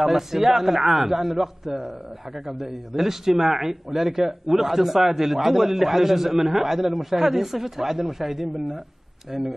السياق العام. عن الوقت الحقيقة بدأ يضيق الاجتماعي ولذلك والاقتصادي للدول اللي إحنا جزء منها وعدنا المشاهدين هذه صفتها. وعدنا المشاهدين بان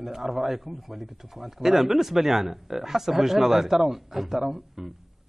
نعرف رأيكم بكم اللي كنتم أنتم اذا بالنسبة لي أنا حسب وجهة نظري هل ترون هل ترون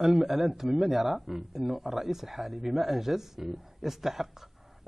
هل أنتم ممن يرى أنه الرئيس الحالي بما أنجز يستحق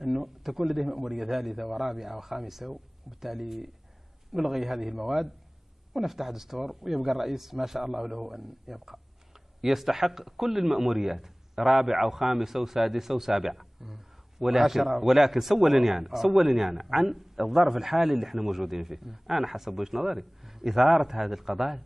أنه تكون لديه مأمورية ثالثة ورابعة وخامسة وبالتالي نلغي هذه المواد ونفتح دستور ويبقى الرئيس ما شاء الله له أن يبقى. يستحق كل المأموريات رابعة وخامسة وسادسة وسابعة. ولكن ولكن سوى لنا أنا سوى لنا أنا عن الظرف الحالي اللي إحنا موجودين فيه. أنا حسب وجهة نظري. إثارة هذه القضايا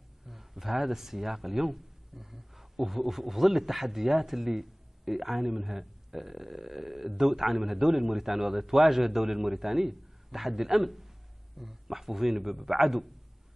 في هذا السياق اليوم. وفي ظل التحديات اللي يعاني منها الدو... تعاني منها الدولة الموريتانية تواجه الدولة الموريتانية تحدي الأمن. محفوفين بعدو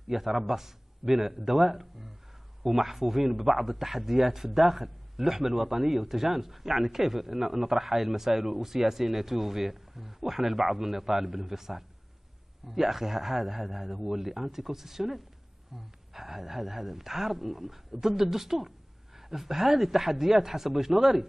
يتربص بين الدوائر. ومحفوفين ببعض التحديات في الداخل اللحمة الوطنية والتجانس يعني كيف نطرح هاي المسائل وسياسيين يتوهوا فيها وإحنا البعض منا يطالب بالانفصال. يا أخي هذا هذا هذا هو اللي أنتي كونستيسيونيل هذا هذا هذا متعارض ضد الدستور. هذه التحديات حسب وجهة نظري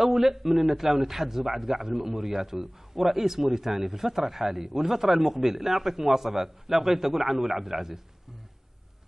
أولى من ان تلاقوا نتحدثوا بعد قاع في المأموريات ورئيس موريتانيا في الفترة الحالية والفترة المقبلة لا اعطيك مواصفات لا بغيت تقول عنه عبد العزيز.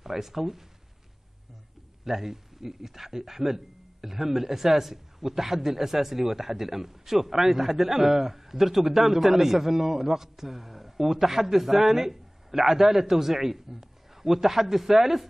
رئيس قوي. لا يحمل الهم الأساسي والتحدي الأساسي اللي هو تحدي الأمن. شوف راني تحدي الأمن. آه. درته قدام التنمية. للاسف إنه الوقت والتحدي الثاني العدالة التوزيعية. والتحدي الثالث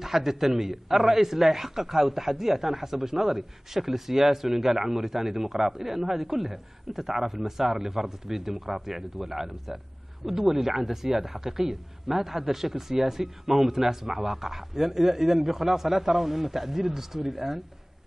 تحدي التنمية. الرئيس لا يحقق هذه التحديات أنا حسب وجهه نظري. الشكل السياسي وينقال عن موريتانيا ديمقراطي لأنه هذه كلها أنت تعرف المسار اللي فرضت به الديمقراطية على دول العالم الثالث والدول اللي عندها سيادة حقيقية. ما تحدد شكل سياسي ما هو متناسب مع واقعها. إذا إذا بخلاصة لا ترون أنه تعديل الدستور الآن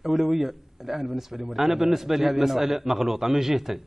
أولوية الآن بالنسبة لموريتانيا أنا بالنسبة لي مسألة مغلوطة من جهتين.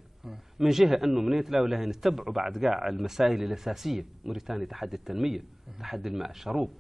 من جهة أنه من يتلاقوا لها نتبعوا بعد قاع المسائل الأساسية. موريتانيا تحدي التنمية تحدي الماء الشروب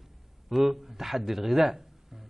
تحدي الغذاء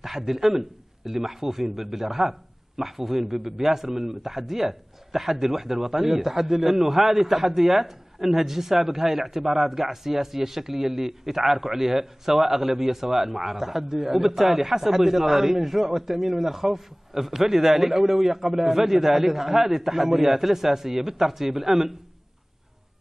تحدي الأمن اللي محفوفين بالإرهاب محفوفين بياسر من التحديات تحدي الوحدة الوطنية. تحدي أنه هذه التحديات انها تجي سابق هاي الاعتبارات قاع السياسية الشكلية اللي يتعاركوا عليها سواء أغلبية سواء المعارضة. تحدي وبالتالي حسب وجهة نظري من الجوع والتأمين من الخوف فلذلك والأولوية قبل فلذلك هذه التحديات الأساسية بالترتيب الأمن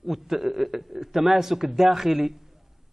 والتماسك الداخلي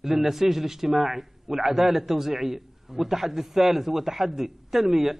للنسيج الاجتماعي والعدالة التوزيعية. والتحدي الثالث هو تحدي التنمية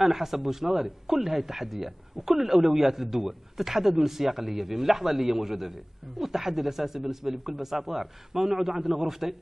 أنا حسب وجهة نظري كل هاي التحديات وكل الأولويات للدول تتحدد من السياق اللي هي فيه من اللحظة اللي هي موجودة فيه. والتحدي الأساسي بالنسبة لي بكل بساطة ظاهر ما هو نقعدوا عندنا غرفتين.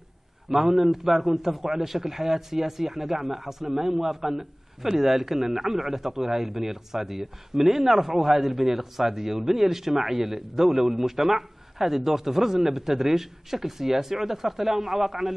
ما هو نتباركوا ونتفقوا على شكل حياة سياسية إحنا قاع ما حصلنا ما هي موافقة فلذلك إن نعملوا على تطوير هذه البنية الاقتصادية، منين نرفعوا هذه البنية الاقتصادية والبنية الاجتماعية للدولة والمجتمع؟ هذه الدور تفرز لنا بالتدريج شكل سياسي يعود أكثر تلائم مع واقعنا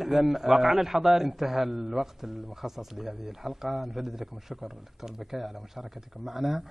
واقعنا الحضاري. انتهى الوقت المخصص لهذه الحلقة. نجدد لكم الشكر دكتور البكاي على مشاركتكم معنا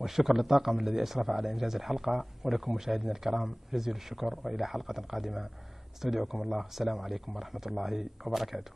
والشكر للطاقم الذي أشرف على إنجاز الحلقة ولكم مشاهدينا الكرام جزيل الشكر وإلى حلقة قادمة. استودعكم الله. السلام عليكم ورحمة الله وبركاته.